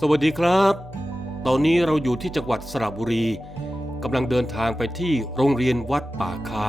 สวัสดีครับ ตอนนี้เราอยู่ที่จังหวัดสระบุรีกำลังเดินทางไปที่โรงเรียนวัดป่าคา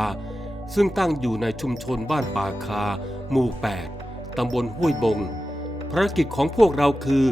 ซึ่งตั้งอยู่ในชุมชนบ้านป่าคา หมู่ 8 ตำบลห้วยบง ภารกิจของพวกเราคือ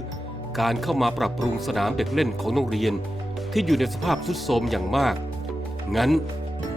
การเข้ามาปรับปรุงสนามเด็กเล่นของโรงเรียน ที่อยู่ในสภาพทรุดโทรมอย่างมาก งั้น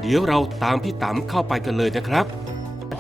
เดี๋ยวเราตามพี่ต๋ำเข้าไปกันเลยนะครับ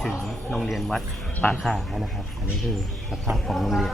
ถึงโรงเรียนวัดป่าคาแล้วนะครับ อันนี้คือสภาพของโรงเรียน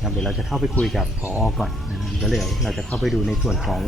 นะครับเดี๋ยวเราจะเข้าไปคุยกับผอก่อนนะครับแล้วเดี๋ยวเราจะเข้าไปดูในส่วนของ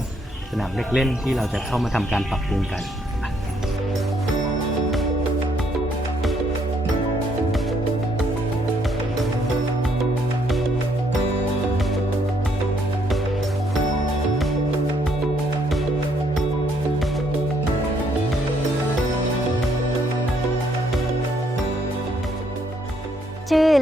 สนามเด็กเล่นที่เราจะเข้ามาทำการปรับปรุงกัน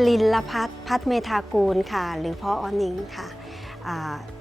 ลินละพัฒพัฒเมธากูลค่ะ หรือพ่อออนิงค่ะ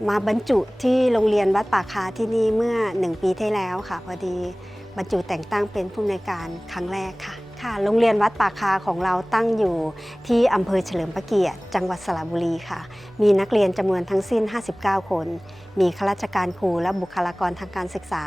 มาบรรจุที่โรงเรียนวัดป่าคาที่นี่เมื่อ 1 ปีที่แล้วค่ะ พอดีบรรจุแต่งตั้งเป็นผู้อำนวยการครั้งแรกค่ะค่ะ โรงเรียนวัดป่าคาของเราตั้งอยู่ที่อำเภอเฉลิมพระเกียรติ จังหวัดสระบุรีค่ะ มีนักเรียนจำนวนทั้งสิ้น 59 คน มีข้าราชการครูและบุคลากรทางการศึกษา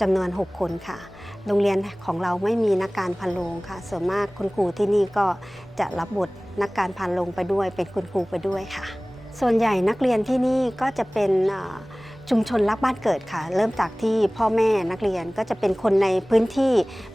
จำนวน 6 คนค่ะ โรงเรียนของเราไม่มีนักการพันโรงค่ะ ส่วนมากคุณครูที่นี่ก็จะรับบทนักการพันโรงไปด้วย เป็นคุณครูไปด้วยค่ะ ส่วนใหญ่นักเรียนที่นี่ก็จะเป็นชุมชนรักบ้านเกิดค่ะ เริ่มจากที่พ่อแม่นักเรียนก็จะเป็นคนในพื้นที่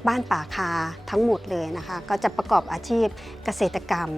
บ้านป่าคาทั้งหมดเลยนะคะ ก็จะประกอบอาชีพเกษตรกรรม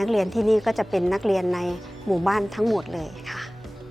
นักเรียนที่นี่ก็จะเป็นนักเรียนในหมู่บ้านทั้งหมดเลยค่ะ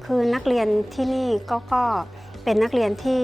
คือนักเรียนที่นี่ก็ก็เป็นนักเรียนที่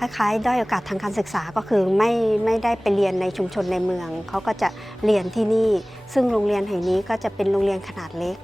คล้ายๆ ด้อยโอกาสทางการศึกษาก็คือไม่ไม่ได้ไปเรียนในชุมชนในเมือง เขาก็จะเรียนที่นี่ ซึ่งโรงเรียนแห่งนี้ก็จะเป็นโรงเรียนขนาดเล็ก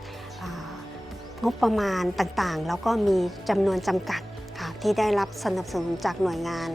งบประมาณต่างๆ แล้วก็มีจำนวนจำกัดค่ะที่ได้รับสนับสนุนจากหน่วยงาน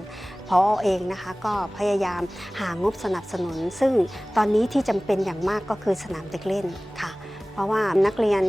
พอเองนะคะก็พยายามหางบสนับสนุน ซึ่งตอนนี้ที่จำเป็นอย่างมากก็คือสนามเด็กเล่นค่ะ เพราะว่านักเรียน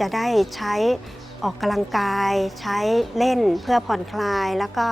จะได้ใช้ ออกกำลังกายใช้เล่นเพื่อผ่อนคลาย แล้วก็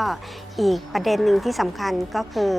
อีกประเด็นหนึ่งที่สำคัญก็คือ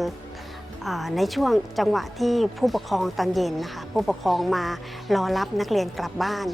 อในช่วงจังหวะที่ผู้ปกครองตอนเย็นนะคะผู้ปกครองมารอรับนักเรียนกลับบ้าน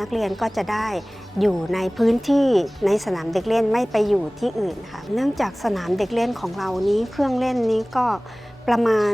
นักเรียนก็จะได้อยู่ในพื้นที่ในสนามเด็กเล่นไม่ไปอยู่ที่อื่นค่ะเนื่องจากสนามเด็กเล่นของเรานี้เครื่องเล่นนี้ก็ประมาณ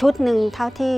ชุดหนึ่งเท่าที่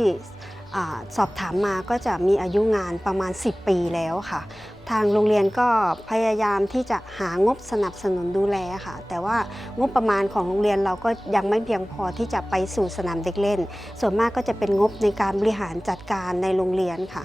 สอบถามมาก็จะมีอายุงานประมาณ 10 ปีแล้วค่ะ ทางโรงเรียนก็พยายามที่จะหางบสนับสนุนดูแลค่ะ แต่ว่างบประมาณของโรงเรียนเราก็ยังไม่เพียงพอที่จะไปสู่สนามเด็กเล่น ส่วนมากก็จะเป็นงบในการบริหารจัดการในโรงเรียนค่ะ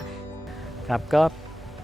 ครับก็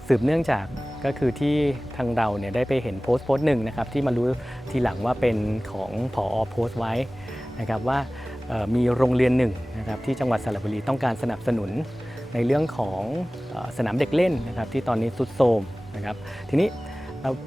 สืบเนื่องจากก็คือที่ทางเราเนี่ยได้ไปเห็นโพสต์โพสต์หนึ่งนะครับที่มารู้ทีหลังว่าเป็นของผอโพสต์ไว้นะครับว่ามีโรงเรียนหนึ่งนะครับที่จังหวัดสระบุรีต้องการสนับสนุน ในเรื่องของสนามเด็กเล่นนะครับที่ตอนนี้สุดโทมนะครับทีนี้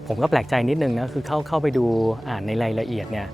ผมก็แปลกใจนิดนึงนะคือเข้าเข้าไปดูอ่านในรายละเอียดเนี่ย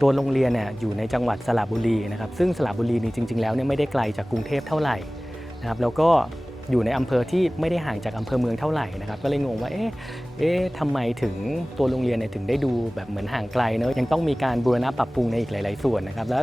ตัวโรงเรียนเนี่ยอยู่ในจังหวัดสระบุรีนะครับซึ่งสระบุรีนี่จริง ๆ แล้วเนี่ยไม่ได้ไกลจากกรุงเทพเท่าไหร่นะครับแล้วก็อยู่ในอำเภอที่ไม่ได้ห่างจากอำเภอเมืองเท่าไหร่นะครับก็เลยงงว่าเอ๊ะเอ๊ะทำไมถึงตัวโรงเรียนเนี่ยถึงได้ดูแบบเหมือนห่างไกลเนอะยังต้องมีการบูรณะปรับปรุงในอีกหลาย ๆ ส่วนนะครับแล้ว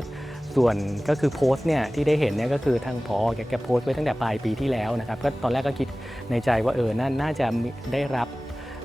ส่วนก็คือโพสต์เนี่ยที่ได้เห็นเนี่ยก็คือทางพอแกแกโพสต์ไว้ตั้งแต่ปลายปีที่แล้วนะครับก็ตอนแรกก็คิดในใจว่าเออน,น่าจะได้รับ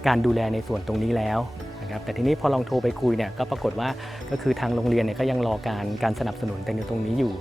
การดูแลในส่วนตรงนี้แล้วนะครับแต่ทีนี้พอลองโทรไปคุยเนี่ยก็ปรากฏว่าก็คือทางโรงเรียนเนี่ยก็ยังรอการการสนับสนุนแต่ในตรงนี้อยู่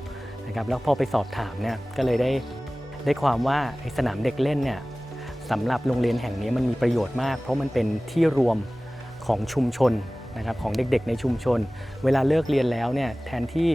นะครับแล้วพอไปสอบถามเนี่ยก็เลยได้ได้ความว่าสนามเด็กเล่นเนี่ยสำหรับโรงเรียนแห่งนี้มันมีประโยชน์มาก เพราะมันเป็นที่รวมของชุมชนนะครับของเด็กๆในชุมชน เวลาเลิกเรียนแล้วเนี่ยแทนที่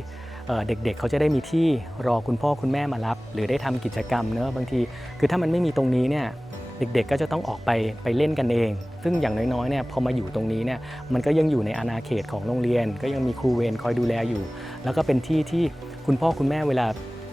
เด็กๆ เขาจะได้มีที่รอคุณพ่อคุณแม่มารับ หรือได้ทำกิจกรรมเนอะบางที คือถ้ามันไม่มีตรงนี้เนี่ยเด็กๆ ก็จะต้องออกไปไปเล่นกันเอง ซึ่งอย่างน้อยๆ เนี่ยพอมาอยู่ตรงนี้เนี่ยมันก็ยังอยู่ในอาณาเขตของโรงเรียน ก็ยังมีครูเวรคอยดูแลอยู่ แล้วก็เป็นที่ที่คุณพ่อคุณแม่เวลา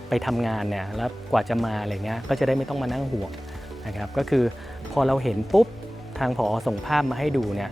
ไปทำงานเนี่ยแล้วกว่าจะมาอะไรเงี้ยก็จะได้ไม่ต้องมานั่งห่วงนะครับก็คือพอเราเห็นปุ๊บทางผอส่งภาพมาให้ดูเนี่ย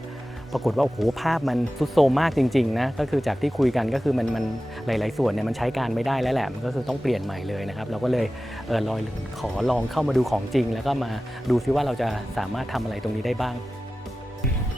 ปรากฏว่าโอ้โหภาพมันสุดโซมมากจริงๆนะก็คือจากที่คุยกันก็คือมันมันหลาย ๆ ส่วนเนี่ยมันใช้การไม่ได้แล้วแหละมันก็คือต้องเปลี่ยนใหม่เลยนะครับเราก็เลยเออลอยขอลองเข้ามาดูของจริง แล้วก็มาดูซิว่าเราจะสามารถทำอะไรตรงนี้ได้บ้าง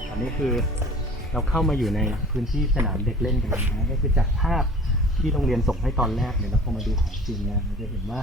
อันนี้คือเราเข้ามาอยู่ในพื้นที่สนามเด็กเล่นกันนะก็คือจากภาพที่โรงเรียนส่งให้ตอนแรกเนี่ยแล้วพอมาดูของจริงเนี่ยเราจะเห็นว่า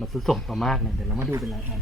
มันสุดโทรมมากเนี่ยเดี๋ยวเรามาดูเป็นรายอัน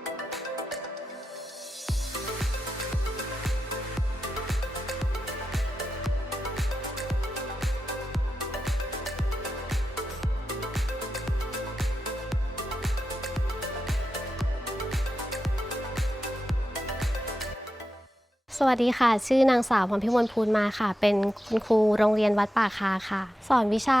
สวัสดีค่ะ ชื่อนางสาวพรพิมลพูนมาค่ะ เป็นคุณครูโรงเรียนวัดป่าคาค่ะ สอนวิชา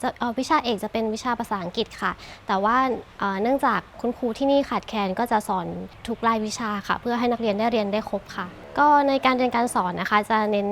จะเออวิชาเอกจะเป็นวิชาภาษาอังกฤษค่ะ แต่ว่าเอ่อเนื่องจากคุณครูที่นี่ขาดแคลนก็จะสอนทุกรายวิชาค่ะ เพื่อให้นักเรียนได้เรียนได้ครบค่ะ ก็ในการเรียนการสอนนะคะ จะเน้น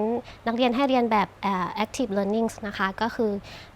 นักเรียนให้เรียนแบบเอ่อ active learning นะคะ ก็คือ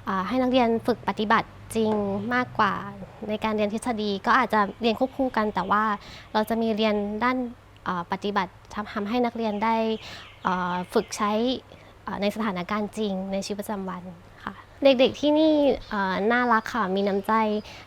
อให้นักเรียนฝึกปฏิบัติจริงมากกว่าในการเรียนทฤษฎีก็อาจจะเรียนควบคู่กัน แต่ว่าเราจะมีเรียนด้าน ปฏิบัติทำให้นักเรียนได้ฝึกใช้ในสถานการณ์จริงในชีวิตประจำวันค่ะเด็กๆที่นี่น่ารักค่ะมีน้ำใจ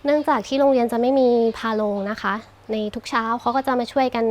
เนื่องจากที่โรงเรียนจะไม่มีพาโรงนะคะ ในทุกเช้าเขาก็จะมาช่วยกัน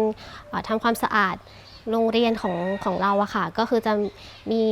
ทำความสะอาดโรงเรียนของของเราอะค่ะ ก็คือจะมี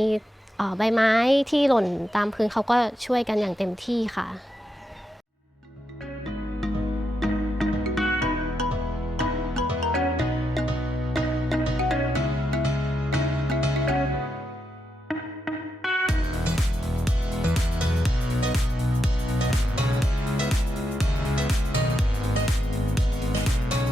ใบไม้ที่หล่นตามพื้นเขาก็ช่วยกันอย่างเต็มที่ค่ะ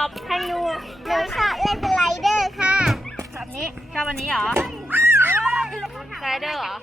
อบให้หนูหนูชอบเล่นสไลเดอร์ค่ะแบบนี้ชอบอันนี้เหรอ สไลเดอร์เหรอ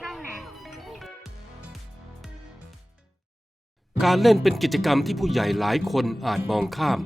การเล่นเป็นกิจกรรมที่ผู้ใหญ่หลายคนอาจมองข้าม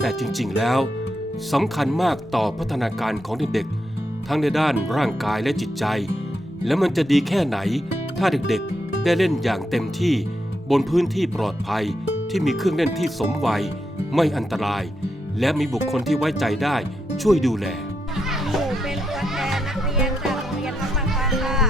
แต่จริงๆแล้วสำคัญมากต่อพัฒนาการของเด็กๆ ทั้งในด้านร่างกายและจิตใจ และมันจะดีแค่ไหน ถ้าเด็กๆ ได้เล่นอย่างเต็มที่บนพื้นที่ปลอดภัยที่มีเครื่องเล่นที่สมวัยไม่อันตราย และมีบุคคลที่ไว้ใจได้ช่วยดูแล หนูเป็นตัวแทนนักเรียนจากโรงเรียนวัดปากคาค่ะ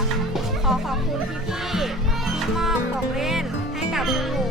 ขอขอบคุณพี่ๆที่มอบของเล่นให้กับหนู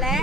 และ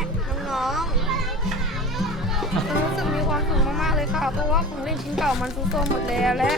น้องๆรู้สึกมีความสุขมากๆเลยค่ะ เพราะว่าของเล่นชิ้นเก่ามันซุดโทรมหมดแล้วและ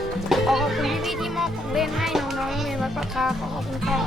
ขอขอบคุณพี่ๆที่มอบของเล่นให้น้องๆโรงเรียนวัดปากคาขอขอบคุณค่ะ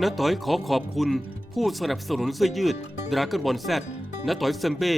น้าต่อยขอขอบคุณผู้สนับสนุนเสื้อยืดดราก้อนบอลแซดน้าต่อยเซมเบ้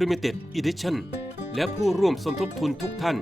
ริมิเต็ดอีดิชั่นและผู้ร่วมสมทบทุนทุกท่าน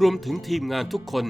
รวมถึงทีมงานทุกคน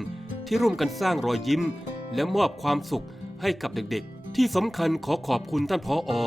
ที่ร่วมกันสร้างรอยยิ้ม และมอบความสุขให้กับเด็กๆ ที่สำคัญขอขอบคุณท่านผออ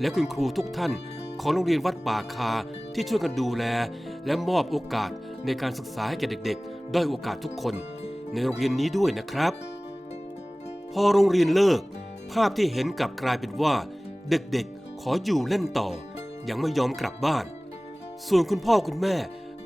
และคุณครูทุกท่าน ของโรงเรียนวัดป่าคาที่ช่วยกันดูแล และมอบโอกาสในการศึกษาให้แก่เด็กๆ ด้อยโอกาสทุกคน ในโรงเรียนนี้ด้วยนะครับ พอโรงเรียนเลิก ภาพที่เห็นกลับกลายเป็นว่า เด็กๆ ขออยู่เล่นต่อ ยังไม่ยอมกลับบ้าน ส่วนคุณพ่อคุณแม่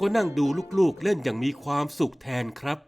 ก็นั่งดูลูกๆเล่นอย่างมีความสุขแทนครับ